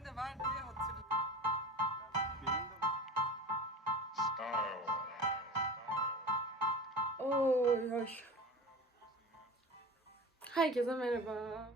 Ben de var diye hatırlıyorum. Herkese merhaba.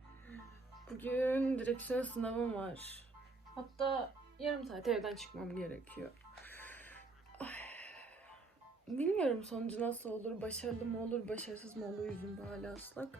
Bugün direksiyon sınavım var. Hatta yarım saat evden çıkmam gerekiyor. Bilmiyorum sonucu nasıl olur, başarılı mı olur, başarısız mı olur yüzümde hala ıslak.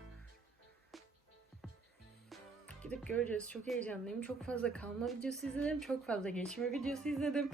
Gidip göreceğiz. Çok heyecanlıyım. Çok fazla kalma videosu izledim. Çok fazla geçme videosu izledim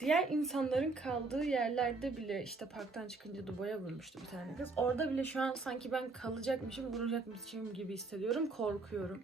diğer insanların kaldığı yerlerde bile işte parktan çıkınca Dubai'ye vurmuştu bir tane kız. Orada bile şu an sanki ben kalacakmışım, vuracakmışım gibi hissediyorum. Korkuyorum.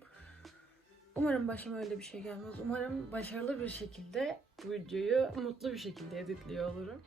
Umarım başıma öyle bir şey gelmez. Umarım başarılı bir şekilde bu videoyu mutlu bir şekilde editliyor olurum.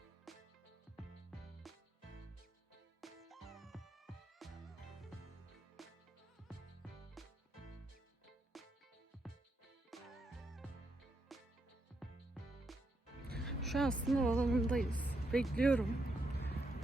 Şu an sınav alanındayız. Bekliyorum.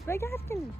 Ve gerginim.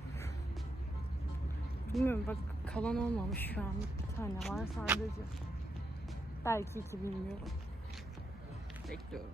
Bilmiyorum bak kalan olmamış şu an. Bir tane var sadece. Belki iki bilmiyorum. Bekliyorum.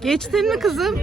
Geçtin mi kızım?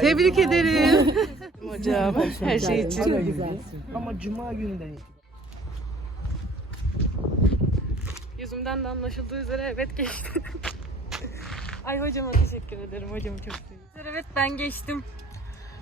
Tebrik ederim. Hocam her şey için. Ama cuma günü de Yüzümden de anlaşıldığı üzere evet geçtim. Ay hocama teşekkür ederim. Hocam çok seviyorum. Evet ben geçtim.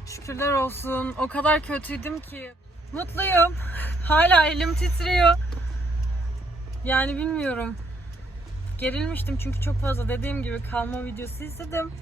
Şükürler olsun. O kadar kötüydüm ki. Mutluyum. Hala elim titriyor. Yani bilmiyorum. Gerilmiştim çünkü çok fazla dediğim gibi kalma videosu izledim.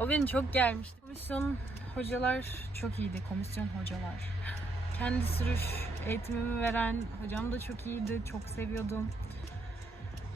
O beni çok germişti. Komisyon hocalar çok iyiydi. Komisyon hocalar. Kendi sürüş eğitimimi veren hocam da çok iyiydi. Çok seviyordum.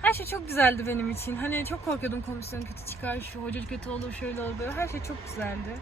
Her şey çok güzeldi benim için. Hani çok korkuyordum komisyon kötü çıkar, şu hoca kötü olur, şöyle olur. Her şey çok güzeldi.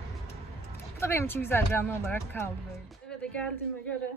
Bu da benim için güzel bir anı olarak kaldı. Eve de geldiğime göre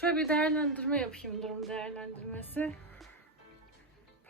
şöyle bir değerlendirme yapayım durum değerlendirmesi.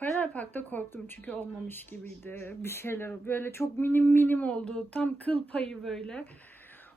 Paralel Park'ta korktum çünkü olmamış gibiydi. Bir şeyler böyle çok minim minim oldu. Tam kıl payı böyle.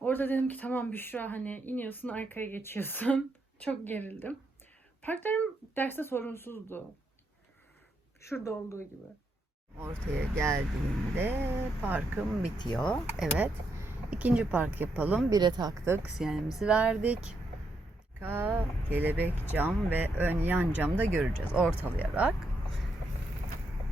Orada dedim ki tamam Büşra hani iniyorsun arkaya geçiyorsun. çok gerildim. Parklarım derste sorunsuzdu. Şurada olduğu gibi. Ortaya geldiğinde parkım bitiyor. Evet. İkinci park yapalım. Bire taktık. Sinyalimizi verdik. Kelebek cam ve ön yan camda göreceğiz ortalayarak.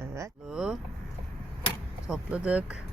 Evet. Topladık.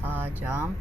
Sağ cam.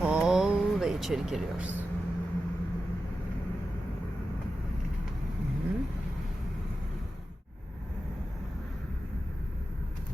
Sol ve içeri giriyoruz.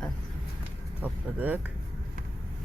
Evet. Topladık.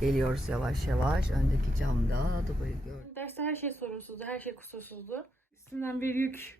Geliyoruz yavaş yavaş. Öndeki camda Dubai'yi gördük. Derste her şey sorunsuzdu, her şey kusursuzdu. Üstümden bir yük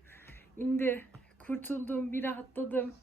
indi. Kurtuldum, bir rahatladım.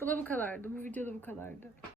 Bu da bu kadardı. Bu videoda bu kadardı.